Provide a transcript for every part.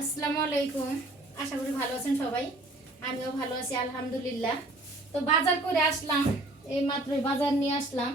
আসসালামু আলাইকুম। আশা করি ভালো আছেন সবাই। আমিও ভালো আছি, আলহামদুলিল্লাহ। তো বাজার করে আসলাম, এই মাত্র বাজার নিয়ে আসলাম।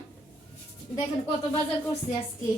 দেখেন কত বাজার করছি আজকে।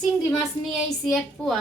চিংড়ি মাছ নিয়ে আইছি এক পোয়া,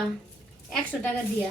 একশো টাকা দিয়া।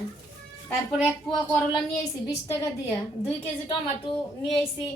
তারপরে এক পোয়া করলা নিয়ে আইছি বিশ টাকা দিয়া। দুই কেজি টমাটো নিয়ে আইছি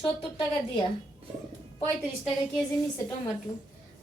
সত্তর টাকা দিয়া। পঁয়ত্রিশ টাকা কেজি নিছে টমাটো।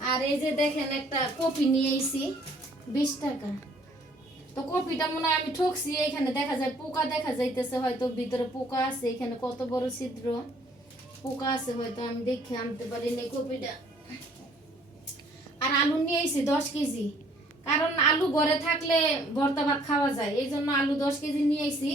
আর এই যে দেখেন একটা কপি নিয়ে আইছি বিশ টাকা। তো কপিটা মনে হয় আমি ঠকছি এখানে দেখা যায় পোকা দেখা যাইতেছে, হয়তো ভিতরে পোকা আছে, এখানে কত বড় ছিদ্র। পোকা আছে হয়তো আমি দেখে আনতে পারি না কপিটা। আর আলু নিয়ে এসেছি দশ কেজি। কারণ আলু ঘরে থাকলে ভর্তা ভাত খাওয়া যায় এই জন্য আলু দশ কেজি নিয়ে এসেছি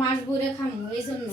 মাছ ভরে খামো এই জন্য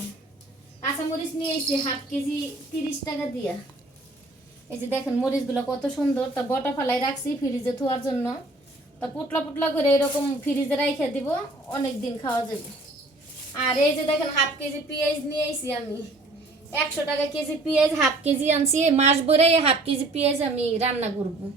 কাঁচামরিচ নিয়ে এসেছি হাফ কেজি তিরিশ টাকা দিয়া। এই যে দেখেন মরিচগুলো কত সুন্দর, তা বটা ফালাই রাখছি ফ্রিজে থোয়ার জন্য। তা পুটলা পুটলা করে এরকম ফ্রিজে রাইখে দিব অনেক দিন খাওয়া যাবে। আর এই যে দেখেন হাফ কেজি পেঁয়াজ নিয়ে আইছি আমি। একশো টাকা কেজি পেঁয়াজ, হাফ কেজি আনছি। এই মাস ভরে এই হাফ কেজি পেঁয়াজ আমি রান্না করব।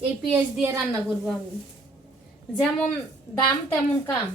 এই পেঁয়াজ দিয়ে রান্না করব আমি। যেমন দাম, তেমন কাম।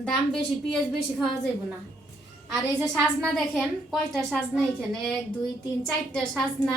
দাম বেশি, পেঁয়াজ বেশি খাওয়া যাবে না। আর এই যে সাজনা দেখেন, কয়টা সাজনা এখানে? এক, দুই, তিন, চারটা সাজনা,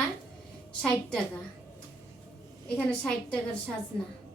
ষাট টাকা। এখানে ষাট টাকার সাজনা।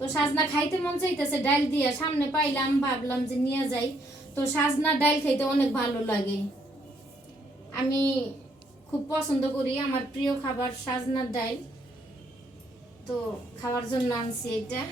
তো সাজনা খাইতে মন চাইতেছে ডাল দিয়া সামনে পাইলাম, ভাবলাম যে নিয়ে যাই। তো সাজনা ডাল খাইতে অনেক ভালো লাগে। আমি খুব পছন্দ করি আমার প্রিয় খাবার সাজনার ডাল তো খাওয়ার জন্য আনছি এটা।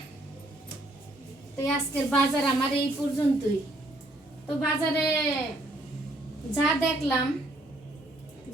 তো আজকের বাজার আমার এই পর্যন্তই। তো বাজারে যা দেখলাম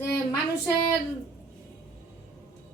যে মানুষের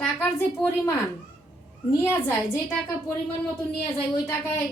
টাকার যে পরিমাণ নিয়ে যায়, যে টাকা পরিমাণ মতো নিয়ে যায়, ওই টাকায়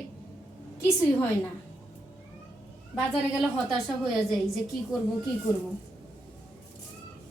কিছুই হয় না। বাজারে গেলে হতাশা হয়ে যায় যে কি করব কি করব।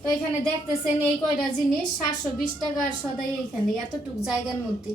তো এখানে দেখতেছেন এই কয়টা জিনিস, সাতশো বিশ টাকার সদাই এখানে এতটুক জায়গার মধ্যে।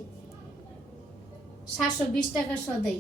সাতশো বিশ টাকার সদাই।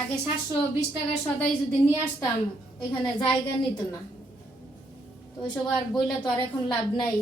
আগে সাতশো বিশ টাকার সদাই যদি নিয়ে আসতাম, এখানে জায়গা নিত না। তো ওইসব আর বইলে তো আর এখন লাভ নাই।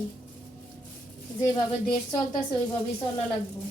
যেভাবে দেশ চলতেছে, ওইভাবেই চলা লাগবে।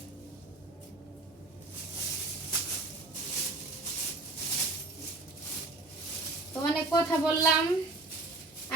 তো অনেক কথা বললাম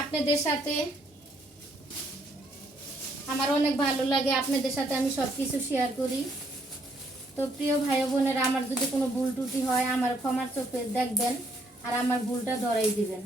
আপনাদের সাথে। আমার অনেক ভালো লাগে আপনাদের সাথে আমি সব কিছু শেয়ার করি। তো প্রিয় ভাই বোনেরা, আমার যদি কোনো ভুল ত্রুটি হয়, আমার ক্ষমার চোখে দেখবেন আর আমার ভুলটা ধরাই দিবেন।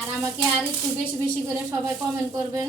আর আমাকে আর একটু বেশি বেশি করে সবাই কমেন্ট করবেন।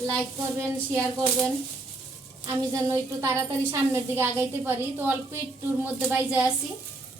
লাইক করবেন শেয়ার করবেন। আমি যেন একটু তাড়াতাড়ি সামনের দিকে আগাইতে পারি, তো অল্প একটুর মধ্যে বাইজে আসি।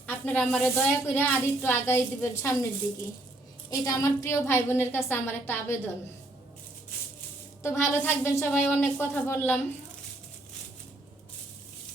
আপনারা আমারে দয়া করে আর একটু আগাই দিবেন সামনের দিকে। এটা আমার প্রিয় ভাই বোনের কাছে আমার একটা আবেদন। তো ভালো থাকবেন সবাই, অনেক কথা বললাম।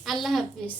আল্লাহ হাফিজ।